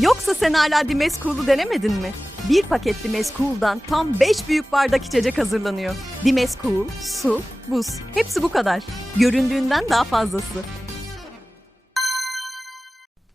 Yoksa sen hala Dimes Cool'u denemedin mi? Bir paket Dimes Cool'dan tam 5 büyük bardak içecek hazırlanıyor. Dimes Cool, su, buz. Hepsi bu kadar. Göründüğünden daha fazlası.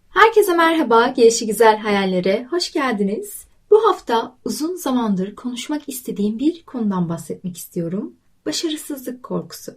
Herkese merhaba, gelişi güzel hayallere hoş geldiniz. Bu hafta uzun zamandır konuşmak istediğim bir konudan bahsetmek istiyorum. Başarısızlık korkusu.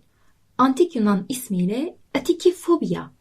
Antik Yunan ismiyle atikifobia.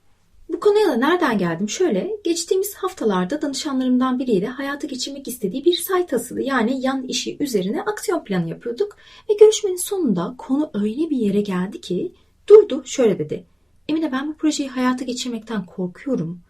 Bu konuya da nereden geldim? Şöyle, geçtiğimiz haftalarda danışanlarımdan biriyle hayata geçirmek istediği bir sayt asılı yani yan işi üzerine aksiyon planı yapıyorduk. Ve görüşmenin sonunda konu öyle bir yere geldi ki durdu şöyle dedi. Emine ben bu projeyi hayata geçirmekten korkuyorum.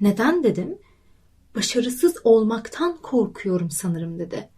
Neden dedim. Başarısız olmaktan korkuyorum sanırım dedi.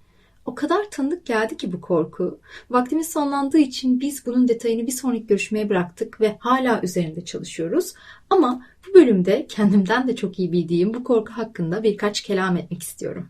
O kadar tanıdık geldi ki bu korku. Vaktimiz sonlandığı için biz bunun detayını bir sonraki görüşmeye bıraktık ve hala üzerinde çalışıyoruz. Ama bu bölümde kendimden de çok iyi bildiğim bu korku hakkında birkaç kelam etmek istiyorum.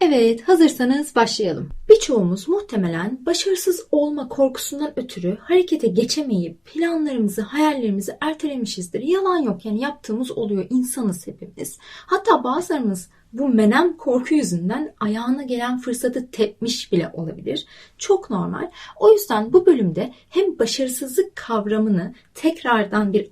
Evet, hazırsanız başlayalım. Birçoğumuz muhtemelen başarısız olma korkusundan ötürü harekete geçemeyip planlarımızı, hayallerimizi ertelemişizdir. Yalan yok yani yaptığımız oluyor. insanız hepimiz. Hatta bazılarımız bu menem korku yüzünden ayağına gelen fırsatı tepmiş bile olabilir. Çok normal. O yüzden bu bölümde hem başarısızlık kavramını tekrardan bir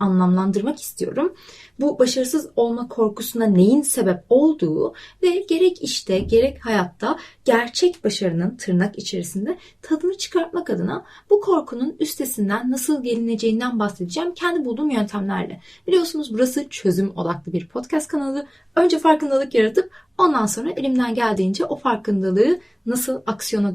anlamlandırmak istiyorum. Bu başarısız olma korkusuna neyin sebep olduğu ve gerek işte gerek hayatta gerçek başarının tırnak içerisinde tadını çıkartmak adına bu korkunun üstesinden nasıl gelineceğinden bahsedeceğim kendi bulduğum yöntemlerle. Biliyorsunuz burası çözüm odaklı bir podcast kanalı. Önce farkındalık yaratıp ondan sonra elimden geldiğince o farkındalığı nasıl aksiyona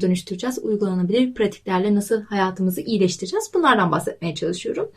dönüştüreceğiz, uygulanabilir pratiklerle nasıl hayatımızı iyileştireceğiz bunlardan bahsetmeye çalışıyorum.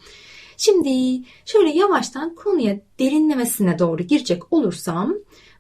Şimdi şöyle yavaştan konuya derinlemesine doğru girecek olursam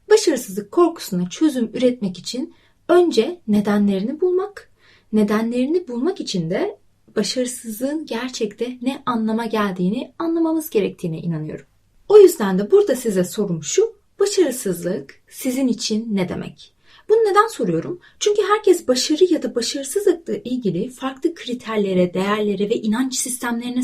başarısızlık korkusuna çözüm üretmek için önce nedenlerini bulmak, nedenlerini bulmak için de başarısızlığın gerçekte ne anlama geldiğini anlamamız gerektiğine inanıyorum. O yüzden de burada size sorum şu, başarısızlık sizin için ne demek? Bunu neden soruyorum? Çünkü herkes başarı ya da başarısızlıkla ilgili farklı kriterlere, değerlere ve inanç sistemlerine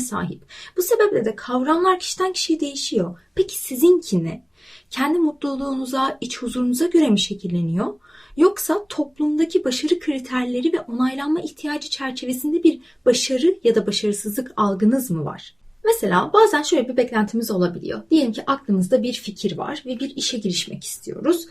sahip. Bu sebeple de kavramlar kişiden kişiye değişiyor. Peki sizinki ne? Kendi mutluluğunuza, iç huzurunuza göre mi şekilleniyor? Yoksa toplumdaki başarı kriterleri ve onaylanma ihtiyacı çerçevesinde bir başarı ya da başarısızlık algınız mı var? Mesela bazen şöyle bir beklentimiz olabiliyor. Diyelim ki aklımızda bir fikir var ve bir işe girişmek istiyoruz.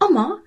Ama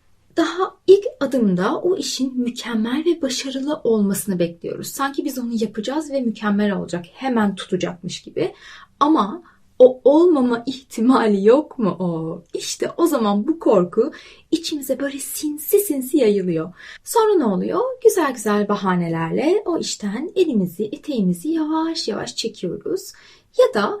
daha ilk adımda o işin mükemmel ve başarılı olmasını bekliyoruz. Sanki biz onu yapacağız ve mükemmel olacak, hemen tutacakmış gibi. Ama o olmama ihtimali yok mu o? İşte o zaman bu korku içimize böyle sinsi sinsi yayılıyor. Sonra ne oluyor? Güzel güzel bahanelerle o işten elimizi, eteğimizi yavaş yavaş çekiyoruz. Ya da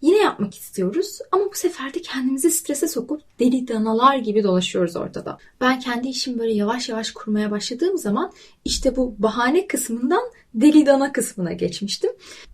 Yine yapmak istiyoruz ama bu sefer de kendimizi strese sokup deli danalar gibi dolaşıyoruz ortada. Ben kendi işimi böyle yavaş yavaş kurmaya başladığım zaman işte bu bahane kısmından deli dana kısmına geçmiştim.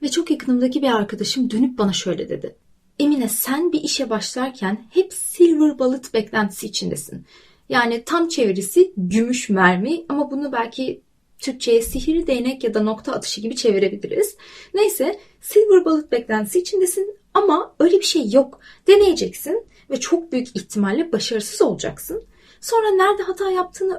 Ve çok yakınımdaki bir arkadaşım dönüp bana şöyle dedi. Emine sen bir işe başlarken hep silver bullet beklentisi içindesin. Yani tam çevirisi gümüş mermi ama bunu belki Türkçe'ye sihirli değnek ya da nokta atışı gibi çevirebiliriz. Neyse silver bullet beklentisi içindesin ama öyle bir şey yok. Deneyeceksin ve çok büyük ihtimalle başarısız olacaksın. Sonra nerede hata yaptığını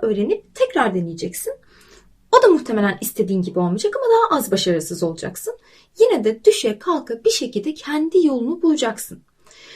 öğrenip tekrar deneyeceksin. O da muhtemelen istediğin gibi olmayacak ama daha az başarısız olacaksın. Yine de düşe kalka bir şekilde kendi yolunu bulacaksın.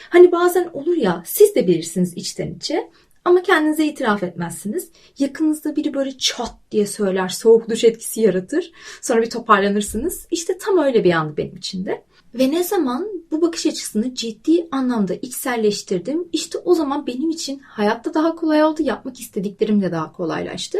Hani bazen olur ya siz de bilirsiniz içten içe ama kendinize itiraf etmezsiniz. Yakınızda biri böyle çat diye söyler, soğuk duş etkisi yaratır. Sonra bir toparlanırsınız. İşte tam öyle bir andı benim için de. Ve ne zaman bu bakış açısını ciddi anlamda içselleştirdim, işte o zaman benim için hayatta daha kolay oldu, yapmak istediklerim de daha kolaylaştı.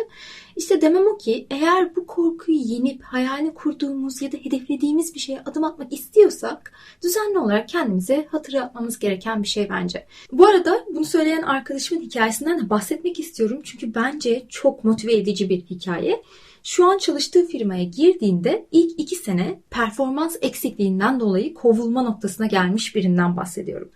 İşte demem o ki eğer bu korkuyu yenip hayalini kurduğumuz ya da hedeflediğimiz bir şeye adım atmak istiyorsak düzenli olarak kendimize hatırlatmamız gereken bir şey bence. Bu arada bunu söyleyen arkadaşımın hikayesinden de bahsetmek istiyorum çünkü bence çok motive edici bir hikaye. Şu an çalıştığı firmaya girdiğinde ilk iki sene performans eksikliğinden dolayı kovulma noktasına gelmiş birinden bahsediyorum.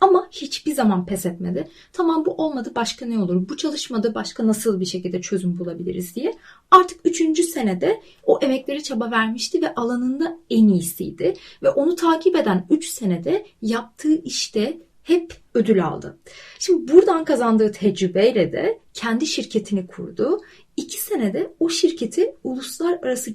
Ama hiçbir zaman pes etmedi. Tamam bu olmadı başka ne olur? Bu çalışmadı başka nasıl bir şekilde çözüm bulabiliriz diye. Artık üçüncü senede o emekleri çaba vermişti ve alanında en iyisiydi. Ve onu takip eden üç senede yaptığı işte hep ödül aldı. Şimdi buradan kazandığı tecrübeyle de kendi şirketini kurdu. İki senede o şirketi uluslararası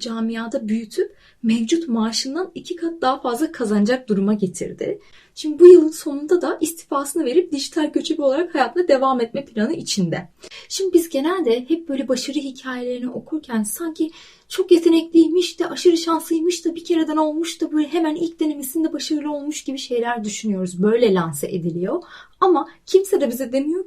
camiada büyütüp mevcut maaşından iki kat daha fazla kazanacak duruma getirdi. Şimdi bu yılın sonunda da istifasını verip dijital göçebe olarak hayatına devam etme planı içinde. Şimdi biz genelde hep böyle başarı hikayelerini okurken sanki çok yetenekliymiş de aşırı şanslıymış da bir kereden olmuş da böyle hemen ilk denemesinde başarılı olmuş gibi şeyler düşünüyoruz. Böyle lanse ediliyor. Ama kimse de bize demiyor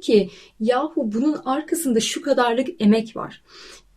ki yahu bunun arkasında şu kadarlık emek var.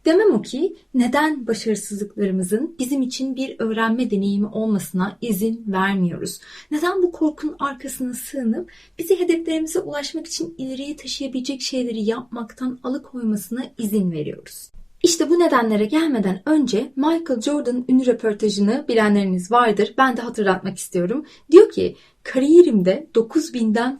Demem o ki neden başarısızlıklarımızın bizim için bir öğrenme deneyimi olmasına izin vermiyoruz? Neden bu korkunun arkasına sığınıp bizi hedeflerimize ulaşmak için ileriye taşıyabilecek şeyleri yapmaktan alıkoymasına izin veriyoruz? İşte bu nedenlere gelmeden önce Michael Jordan'ın ünlü röportajını bilenleriniz vardır. Ben de hatırlatmak istiyorum. Diyor ki kariyerimde 9000'den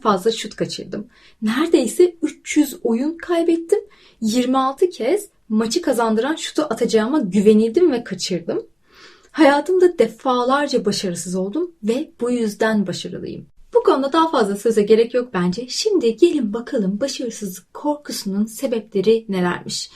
fazla şut kaçırdım. Neredeyse 300 oyun kaybettim. 26 kez maçı kazandıran şutu atacağıma güvenildim ve kaçırdım. Hayatımda defalarca başarısız oldum ve bu yüzden başarılıyım. Bu konuda daha fazla söze gerek yok bence. Şimdi gelin bakalım başarısızlık korkusunun sebepleri nelermiş.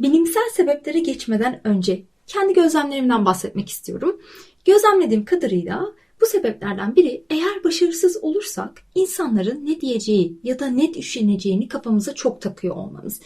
Bilimsel sebeplere geçmeden önce kendi gözlemlerimden bahsetmek istiyorum. Gözlemlediğim kadarıyla bu sebeplerden biri eğer başarısız olursak insanların ne diyeceği ya da ne düşüneceğini kafamıza çok takıyor olmamız.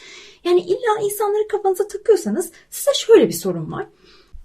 Yani illa insanları kafanıza takıyorsanız size şöyle bir sorun var.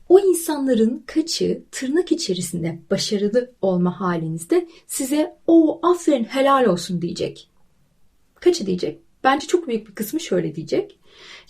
O insanların kaçı tırnak içerisinde başarılı olma halinizde size o aferin helal olsun diyecek. Kaçı diyecek? Bence çok büyük bir kısmı şöyle diyecek.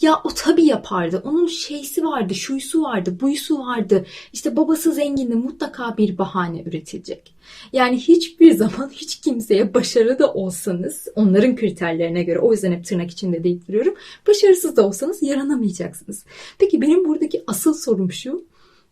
Ya o tabii yapardı. Onun şeysi vardı, şuysu vardı, buysu vardı. İşte babası zengindi mutlaka bir bahane üretilecek. Yani hiçbir zaman hiç kimseye başarılı da olsanız onların kriterlerine göre o yüzden hep tırnak içinde deyip duruyorum. Başarısız da olsanız yaranamayacaksınız. Peki benim buradaki asıl sorum şu.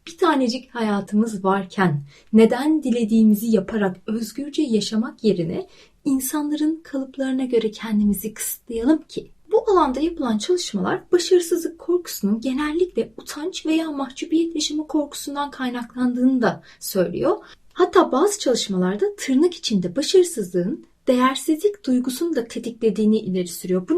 Bir tanecik hayatımız varken neden dilediğimizi yaparak özgürce yaşamak yerine insanların kalıplarına göre kendimizi kısıtlayalım ki? Bu alanda yapılan çalışmalar başarısızlık korkusunun genellikle utanç veya mahcubiyet yaşama korkusundan kaynaklandığını da söylüyor. Hatta bazı çalışmalarda tırnak içinde başarısızlığın değersizlik duygusunu da tetiklediğini ileri sürüyor. Bu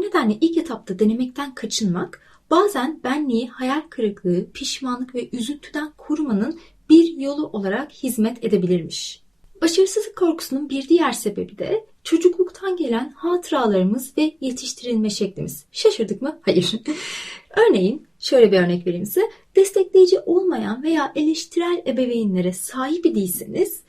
nedenle ilk etapta denemekten kaçınmak bazen benliği hayal kırıklığı, pişmanlık ve üzüntüden korumanın bir yolu olarak hizmet edebilirmiş. Başarısızlık korkusunun bir diğer sebebi de çocukluktan gelen hatıralarımız ve yetiştirilme şeklimiz. Şaşırdık mı? Hayır. Örneğin şöyle bir örnek vereyim size. Destekleyici olmayan veya eleştirel ebeveynlere sahip değilseniz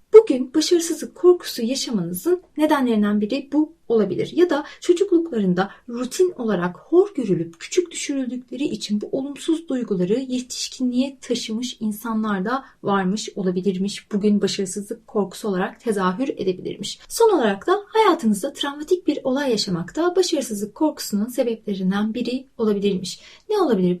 bugün başarısızlık korkusu yaşamanızın nedenlerinden biri bu olabilir. Ya da çocukluklarında rutin olarak hor görülüp küçük düşürüldükleri için bu olumsuz duyguları yetişkinliğe taşımış insanlar da varmış olabilirmiş. Bugün başarısızlık korkusu olarak tezahür edebilirmiş. Son olarak da hayatınızda travmatik bir olay yaşamakta başarısızlık korkusunun sebeplerinden biri olabilirmiş. Ne olabilir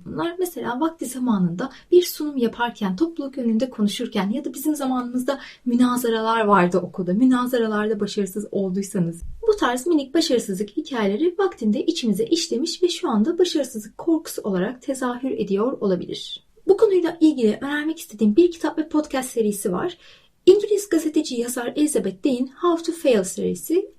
bunlar? Mesela vakti zamanında bir sunum yaparken, topluluk önünde konuşurken ya da bizim zamanımızda münazaralar vardı okulda. Münazaralarda başarısız olduysanız bu tarz minik başarısızlık hikayeleri vaktinde içimize işlemiş ve şu anda başarısızlık korkusu olarak tezahür ediyor olabilir. Bu konuyla ilgili önermek istediğim bir kitap ve podcast serisi var. İngiliz gazeteci yazar Elizabeth Day'in How to Fail serisi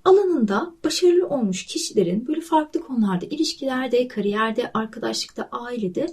alanında başarılı olmuş kişilerin böyle farklı konularda ilişkilerde, kariyerde, arkadaşlıkta, ailede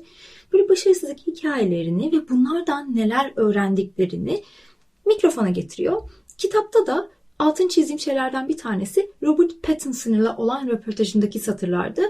böyle başarısızlık hikayelerini ve bunlardan neler öğrendiklerini mikrofona getiriyor. Kitapta da altın çizdiğim şeylerden bir tanesi Robert Pattinson'la olan röportajındaki satırlardı.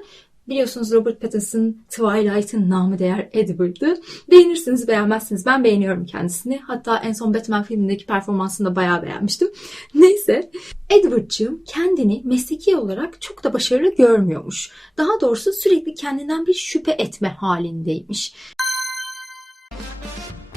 Biliyorsunuz Robert Pattinson Twilight'ın namı değer Edward'dı. Beğenirsiniz beğenmezsiniz. Ben beğeniyorum kendisini. Hatta en son Batman filmindeki performansını da bayağı beğenmiştim. Neyse Edward'cığım kendini mesleki olarak çok da başarılı görmüyormuş. Daha doğrusu sürekli kendinden bir şüphe etme halindeymiş.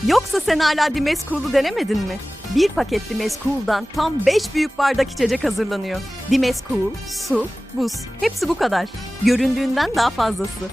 Yoksa sen hala Dimes Cool'u denemedin mi? Bir paket Dimes Cool'dan tam 5 büyük bardak içecek hazırlanıyor. Dimes Cool, su, buz. Hepsi bu kadar. Göründüğünden daha fazlası.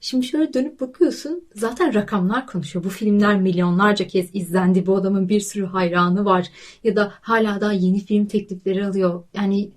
Şimdi şöyle dönüp bakıyorsun zaten rakamlar konuşuyor. Bu filmler milyonlarca kez izlendi. Bu adamın bir sürü hayranı var. Ya da hala daha yeni film teklifleri alıyor. Yani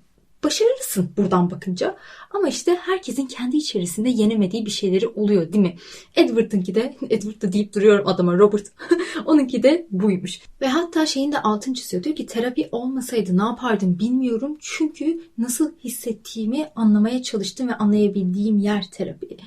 başarılı haklısın buradan bakınca. Ama işte herkesin kendi içerisinde yenemediği bir şeyleri oluyor değil mi? Edward'ınki de, Edward da deyip duruyorum adama Robert. Onunki de buymuş. Ve hatta şeyin de altını çiziyor. Diyor ki terapi olmasaydı ne yapardım bilmiyorum. Çünkü nasıl hissettiğimi anlamaya çalıştım ve anlayabildiğim yer terapi.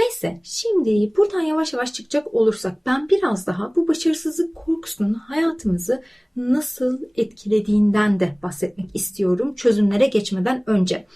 Neyse şimdi buradan yavaş yavaş çıkacak olursak ben biraz daha bu başarısızlık korkusunun hayatımızı nasıl etkilediğinden de bahsetmek istiyorum çözümlere geçmeden önce.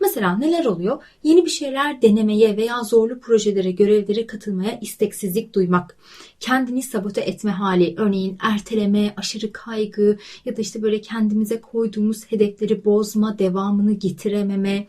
Mesela neler oluyor? Yeni bir şeyler denemeye veya zorlu projelere, görevlere katılmaya isteksizlik duymak. Kendini sabote etme hali, örneğin erteleme, aşırı kaygı ya da işte böyle kendimize koyduğumuz hedefleri bozma, devamını getirememe,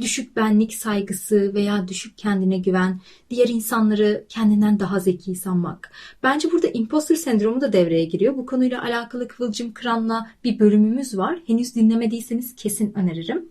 düşük benlik saygısı veya düşük kendine güven, diğer insanları kendinden daha zeki sanmak. Bence burada imposter sendromu da devreye giriyor. Bu konuyla alakalı Kıvılcım Kıran'la bir bölümümüz var. Henüz dinlemediyseniz kesin öneririm.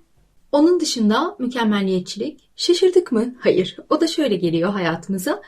Onun dışında mükemmelliyetçilik. Şaşırdık mı? Hayır. O da şöyle geliyor hayatımıza.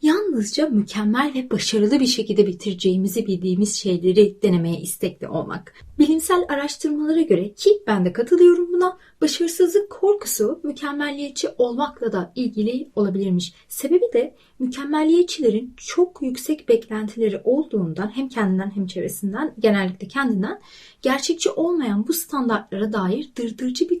Yalnızca mükemmel ve başarılı bir şekilde bitireceğimizi bildiğimiz şeyleri denemeye istekli olmak. Bilimsel araştırmalara göre ki ben de katılıyorum buna, başarısızlık korkusu mükemmelliyetçi olmakla da ilgili olabilirmiş. Sebebi de mükemmelliyetçilerin çok yüksek beklentileri olduğundan hem kendinden hem çevresinden genellikle kendinden gerçekçi olmayan bu standartlara dair dırdırıcı bir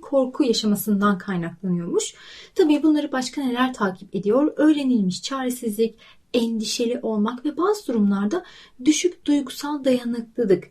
korku yaşamasından kaynaklanıyormuş. Tabii bunları başka neler takip ediyor? Öğrenilmiş çaresizlik, endişeli olmak ve bazı durumlarda düşük duygusal dayanıklılık,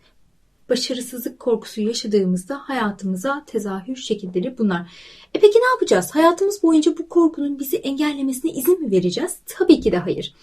başarısızlık korkusu yaşadığımızda hayatımıza tezahür şekilleri bunlar. E peki ne yapacağız? Hayatımız boyunca bu korkunun bizi engellemesine izin mi vereceğiz? Tabii ki de hayır.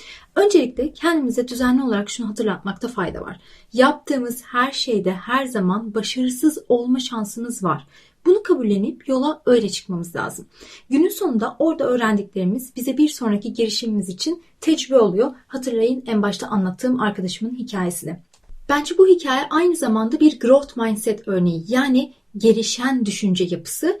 Öncelikle kendimize düzenli olarak şunu hatırlatmakta fayda var. Yaptığımız her şeyde her zaman başarısız olma şansımız var. Bunu kabullenip yola öyle çıkmamız lazım. Günün sonunda orada öğrendiklerimiz bize bir sonraki girişimimiz için tecrübe oluyor. Hatırlayın en başta anlattığım arkadaşımın hikayesini. Bence bu hikaye aynı zamanda bir growth mindset örneği. Yani gelişen düşünce yapısı.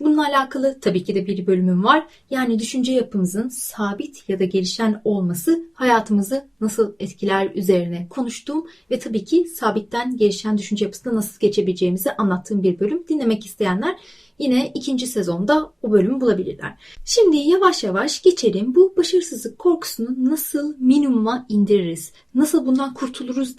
Bununla alakalı tabii ki de bir bölümüm var. Yani düşünce yapımızın sabit ya da gelişen olması hayatımızı nasıl etkiler üzerine konuştuğum ve tabii ki sabitten gelişen düşünce yapısına nasıl geçebileceğimizi anlattığım bir bölüm. Dinlemek isteyenler yine ikinci sezonda o bölümü bulabilirler. Şimdi yavaş yavaş geçelim bu başarısızlık korkusunu nasıl minimuma indiririz? Nasıl bundan kurtuluruz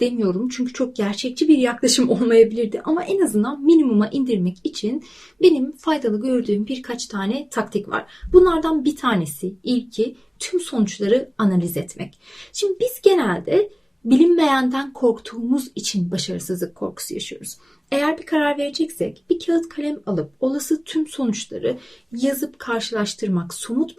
demiyorum çünkü çok gerçekçi bir yaklaşım olmayabilirdi ama en azından minimuma indirmek için benim faydalı gördüğüm birkaç tane taktik var. Bunlardan bir tanesi ilki tüm sonuçları analiz etmek. Şimdi biz genelde bilinmeyenden korktuğumuz için başarısızlık korkusu yaşıyoruz. Eğer bir karar vereceksek bir kağıt kalem alıp olası tüm sonuçları yazıp karşılaştırmak, somut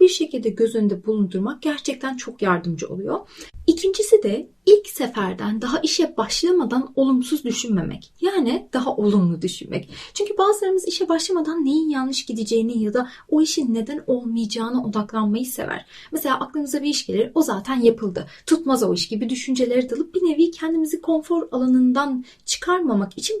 bir şekilde göz önünde bulundurmak gerçekten çok yardımcı oluyor. İkincisi de ilk seferden daha işe başlamadan olumsuz düşünmemek. Yani daha olumlu düşünmek. Çünkü bazılarımız işe başlamadan neyin yanlış gideceğini ya da o işin neden olmayacağına odaklanmayı sever. Mesela aklımıza bir iş gelir, o zaten yapıldı. Tutmaz o iş gibi düşünceleri dalıp bir nevi kendimizi konfor alanından çıkarmamak için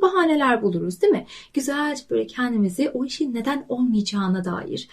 bahaneler buluruz değil mi? Güzelce böyle kendimizi o işin neden olmayacağına dair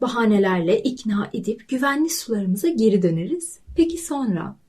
bahanelerle ikna edip güvenli sularımıza geri döneriz. Peki sonra?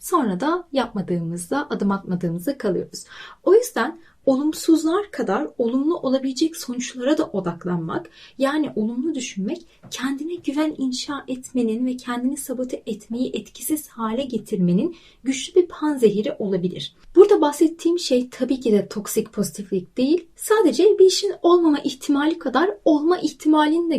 Sonra da yapmadığımızda, adım atmadığımızda kalıyoruz. O yüzden olumsuzlar kadar olumlu olabilecek sonuçlara da odaklanmak, yani olumlu düşünmek, kendine güven inşa etmenin ve kendini sabote etmeyi etkisiz hale getirmenin güçlü bir panzehiri olabilir. Burada bahsettiğim şey tabii ki de toksik pozitiflik değil, sadece bir işin olmama ihtimali kadar olma ihtimalini de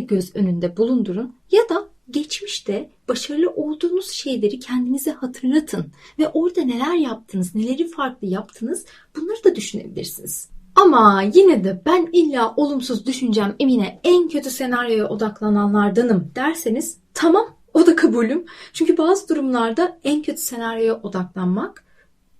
göz önünde bulundurun ya da geçmişte başarılı olduğunuz şeyleri kendinize hatırlatın ve orada neler yaptınız, neleri farklı yaptınız bunları da düşünebilirsiniz. Ama yine de ben illa olumsuz düşüneceğim Emine en kötü senaryoya odaklananlardanım derseniz tamam o da kabulüm. Çünkü bazı durumlarda en kötü senaryoya odaklanmak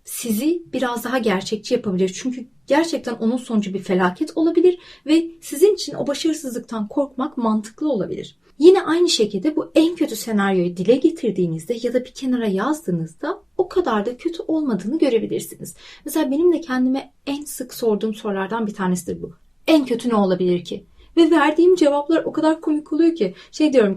sizi biraz daha gerçekçi yapabilir. Çünkü gerçekten onun sonucu bir felaket olabilir ve sizin için o başarısızlıktan korkmak mantıklı olabilir. Yine aynı şekilde bu en kötü senaryoyu dile getirdiğinizde ya da bir kenara yazdığınızda o kadar da kötü olmadığını görebilirsiniz. Mesela benim de kendime en sık sorduğum sorulardan bir tanesidir bu. En kötü ne olabilir ki? Ve verdiğim cevaplar o kadar komik oluyor ki şey diyorum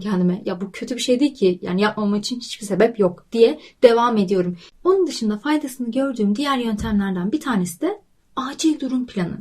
kendime ya bu kötü bir şey değil ki yani yapmam için hiçbir sebep yok diye devam ediyorum. Onun dışında faydasını gördüğüm diğer yöntemlerden bir tanesi de acil durum planı.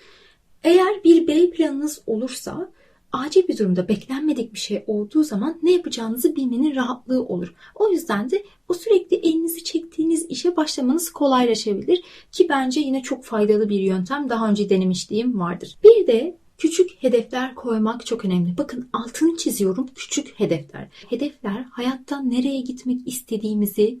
Eğer bir B planınız olursa acil bir durumda beklenmedik bir şey olduğu zaman ne yapacağınızı bilmenin rahatlığı olur. O yüzden de o sürekli elinizi çektiğiniz işe başlamanız kolaylaşabilir ki bence yine çok faydalı bir yöntem. Daha önce denemişliğim vardır. Bir de Küçük hedefler koymak çok önemli. Bakın altını çiziyorum küçük hedefler. Hedefler hayatta nereye gitmek istediğimizi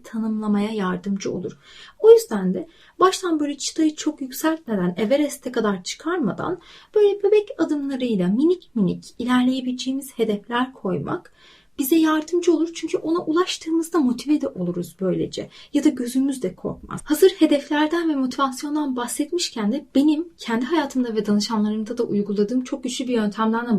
tanımlamaya yardımcı olur. O yüzden de baştan böyle çıtayı çok yükseltmeden Everest'e kadar çıkarmadan böyle bebek adımlarıyla minik minik ilerleyebileceğimiz hedefler koymak bize yardımcı olur çünkü ona ulaştığımızda motive de oluruz böylece ya da gözümüz de korkmaz. Hazır hedeflerden ve motivasyondan bahsetmişken de benim kendi hayatımda ve danışanlarımda da uyguladığım çok güçlü bir yöntemden de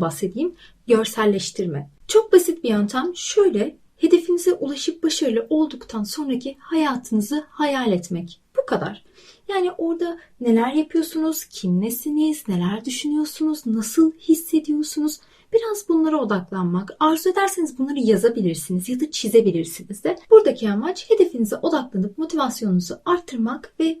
bahsedeyim. Görselleştirme. Çok basit bir yöntem. Şöyle hedefinize ulaşıp başarılı olduktan sonraki hayatınızı hayal etmek. Bu kadar. Yani orada neler yapıyorsunuz, kimlesiniz, neler düşünüyorsunuz, nasıl hissediyorsunuz? Biraz bunlara odaklanmak. Arzu ederseniz bunları yazabilirsiniz ya da çizebilirsiniz de. Buradaki amaç hedefinize odaklanıp motivasyonunuzu arttırmak ve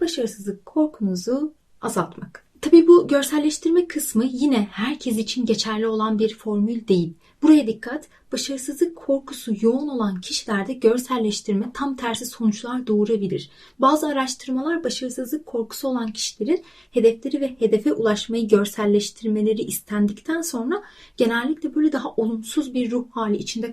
başarısızlık korkunuzu azaltmak. Tabii bu görselleştirme kısmı yine herkes için geçerli olan bir formül değil. Buraya dikkat, başarısızlık korkusu yoğun olan kişilerde görselleştirme tam tersi sonuçlar doğurabilir. Bazı araştırmalar başarısızlık korkusu olan kişilerin hedefleri ve hedefe ulaşmayı görselleştirmeleri istendikten sonra genellikle böyle daha olumsuz bir ruh hali içinde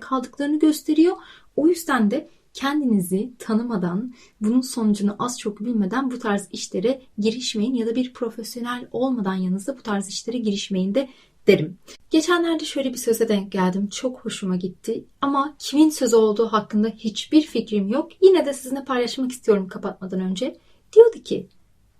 kaldıklarını gösteriyor. O yüzden de kendinizi tanımadan, bunun sonucunu az çok bilmeden bu tarz işlere girişmeyin ya da bir profesyonel olmadan yanınızda bu tarz işlere girişmeyin de derim. Geçenlerde şöyle bir söze denk geldim. Çok hoşuma gitti. Ama kimin sözü olduğu hakkında hiçbir fikrim yok. Yine de sizinle paylaşmak istiyorum kapatmadan önce. Diyordu ki,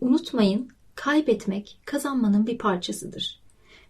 unutmayın kaybetmek kazanmanın bir parçasıdır.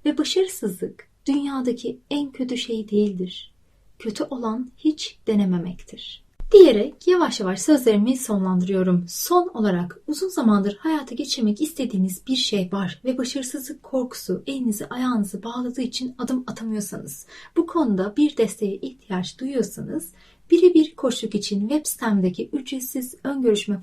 Ve başarısızlık dünyadaki en kötü şey değildir. Kötü olan hiç denememektir diyerek yavaş yavaş sözlerimi sonlandırıyorum. Son olarak uzun zamandır hayata geçirmek istediğiniz bir şey var ve başarısızlık korkusu elinizi ayağınızı bağladığı için adım atamıyorsanız, bu konuda bir desteğe ihtiyaç duyuyorsanız birebir koçluk için web sitemdeki ücretsiz ön görüşme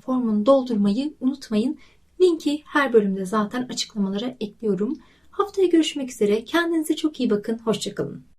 formunu doldurmayı unutmayın. Linki her bölümde zaten açıklamalara ekliyorum. Haftaya görüşmek üzere. Kendinize çok iyi bakın. Hoşçakalın.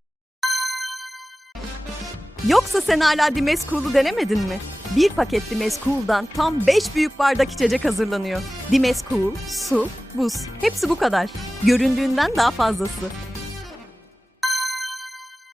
Yoksa sen hala Dimes Cool'u denemedin mi? Bir paket Dimes Cool'dan tam 5 büyük bardak içecek hazırlanıyor. Dimes Cool, su, buz hepsi bu kadar. Göründüğünden daha fazlası.